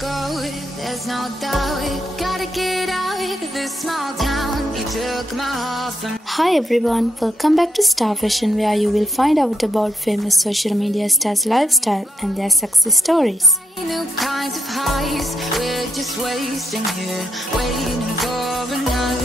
go. There's no doubt. Gotta get out of this small town. You took my heart from Hi everyone, welcome back to Star Fashion where you will find out about famous social media stars' lifestyle and their success stories. new kinds of highs. We're just wasting here, waiting for another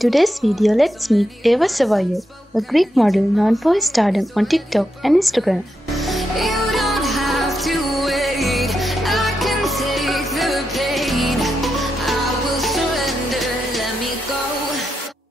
today's video, let's meet Eva Savagiou, a Greek model known for her stardom on TikTok and Instagram.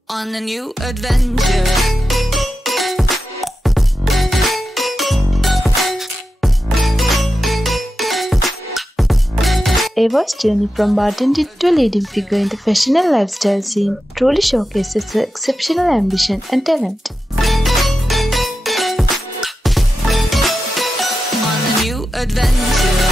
On a new adventure. Eva's journey from bartender to a leading figure in the fashion and lifestyle scene truly showcases her exceptional ambition and talent. On a new adventure.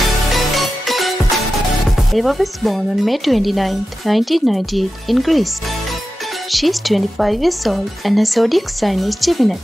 Eva was born on May 29, 1998 in Greece. She is 25 years old and her zodiac sign is Gemini.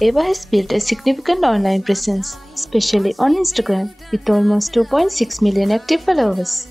Eva has built a significant online presence, especially on Instagram, with almost 2.6 million active followers.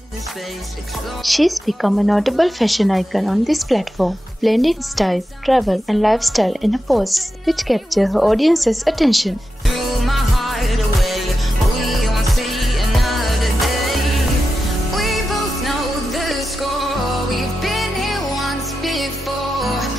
She's become a notable fashion icon on this platform, blending style, travel, and lifestyle in her posts, which capture her audience's attention.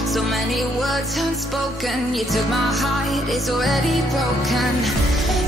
So many words unspoken. You took my heart, it's already broken.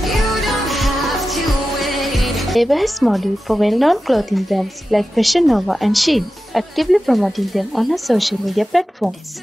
You don't have to wait. Eva has modeled for well-known clothing brands like Fashion Nova and Shein, actively promoting them on her social media platforms.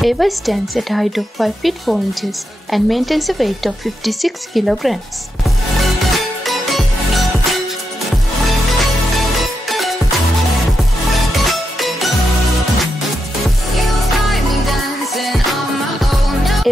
Eva stands at a height of 5 feet 4 inches and maintains a weight of 56 kilograms.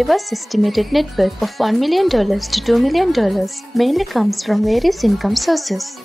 Eva's estimated net worth of $1 million to $2 million mainly comes from various income sources.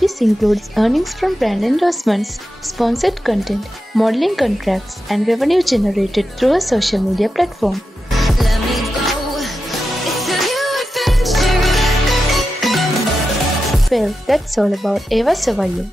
This includes earnings from brand endorsements, sponsored content, modeling contracts, and revenue generated through a social media platform. Well, that's all about Eva Savagiou.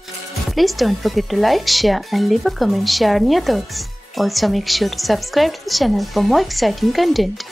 Please don't forget to like, share, and leave a comment sharing your thoughts. Also, make sure to subscribe to the channel for more exciting content.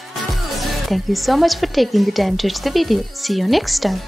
Thank you so much for taking the time to watch the video. See you next time.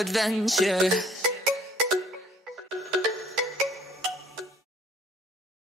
Adventure.